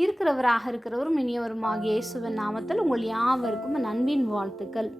இருக்கிறவராக இருக்கிறவரும் இனியவருமாகிய இயேசுவின் நாமத்தில் உங்கள் யாவருக்கும் நண்பின் அன்பின் வாழ்த்துக்கள்.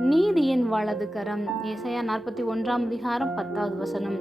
நீதியின் வலது கரம் ஏசாயா நாற்பத்தி ஒன்றாம் அதிகாரம் பத்தாவது வசனம்.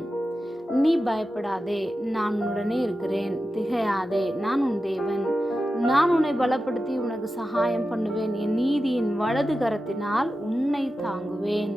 நீ பயப்படாதே நான் உன்னுடனே இருக்கிறேன். திகையாதே நான் உன் தேவன். நான் உன்னை பலப்படுத்தி உனக்கு சகாயம் பண்ணுவேன். என் நீதியின் வலது கரத்தினால் உன்னை தாங்குவேன்.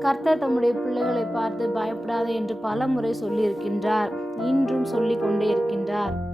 கர்த்தர் தம்முடைய பிள்ளைகளை பார்த்து பயப்படாதே என்று பல முறை சொல்லியிருக்கின்றார். இன்றும் சொல்லிக் கொண்டே இருக்கின்றார்.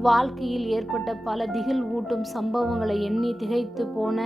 வாழ்க்கையில் ஏற்பட்ட பல திகில் ஊட்டும் சம்பவங்களை எண்ணி திகைத்து போன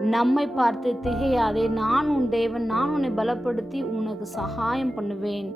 நம்மை பார்த்து திகையாதே நான் உன் தேவன் நான் உன்னை பலப்படுத்தி உனக்கு சகாயம் பண்ணுவேன்.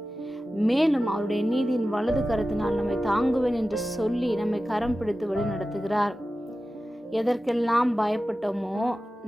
மேலும் அவருடைய நீதியின் வலது கரத்தினால் நம்மை தாங்குவேன் என்று சொல்லி நம்மை கரம் பிடித்து வழி நடத்துகிறார் எதற்கெல்லாம் பயப்பட்டோமோ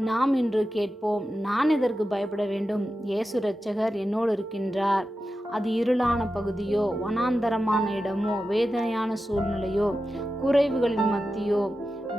நாம் இன்று கேட்போம் நான் எதற்கு பயப்பட வேண்டும்? இயேசு ரட்சகர் என்னோடு இருக்கின்றார். அது இருளான பகுதியோ வனாந்தரமான இடமோ வேதனையான சூழ்நிலையோ குறைவுகளின் மத்தியோ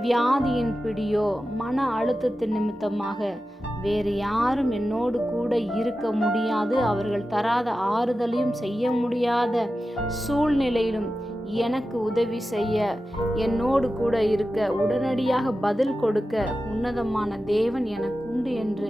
வியாதியின் பிடியோ மன அழுத்தத்தின் நிமித்தமாக வேறு யாரும் என்னோடு கூட இருக்க முடியாது. அவர்கள் தராத ஆறுதலையும் செய்ய முடியாத சூழ்நிலையிலும் எனக்கு உதவி செய்ய என்னோடு கூட இருக்க உடனடியாக பதில் கொடுக்க உன்னதமான தேவன் எனக்கு உண்டு என்று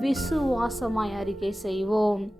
விசுவாசமாய் அறிக்கை செய்வோம்.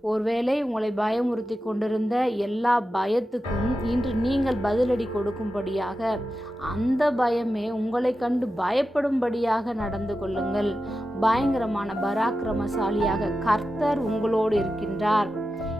ஒருவேளை உங்களை பயமுறுத்தி கொண்டிருந்த எல்லா பயத்துக்கும் இன்று நீங்கள் பதிலடி கொடுக்கும்படியாக அந்த பயமே உங்களை கண்டு பயப்படும்படியாக நடந்து கொள்ளுங்கள். பயங்கரமான பராக்கிரமசாலியாக கர்த்தர் உங்களோடு இருக்கின்றார்.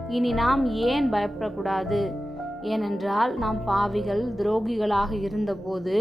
இனி நாம் ஏன் பயப்படக்கூடாது? ஏனென்றால் நாம் பாவிகள் துரோகிகளாக இருந்தபோது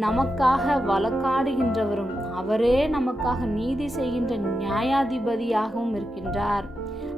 நமக்காக வழக்காடுகின்றவரும் அவரே நமக்காக நீதி செய்கின்ற நியாயாதிபதியாகவும் இருக்கின்றார்.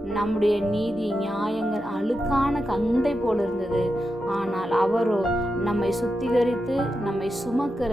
நம்முடைய நீதி நியாயங்கள் அழுக்கான கந்தை போல் இருந்தது ஆனால் அவரோ நம்மை சுத்திகரித்து நம்மை சுமக்கிற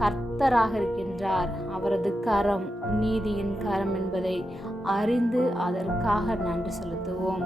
கர்த்தராக இருக்கின்றார். அவரது கரம் நீதியின் கரம் என்பதை அறிந்து அதற்காக நன்றி செலுத்துவோம்.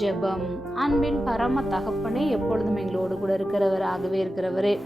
ஜெபம் அன்பின் பரம தகப்பனே எப்பொழுதும் எங்களோடு கூட இருக்கிறவராகவே இருக்கிறவரே.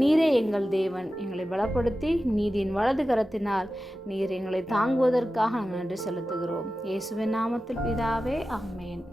நீரே எங்கள் தேவன் எங்களை பலப்படுத்தி நீதியின் வலது கரத்தினால் நீர் எங்களை தாங்குவதற்காக நாங்கள் நன்றி செலுத்துகிறோம். இயேசுவின் நாமத்தில் பிதாவே ஆமேன்.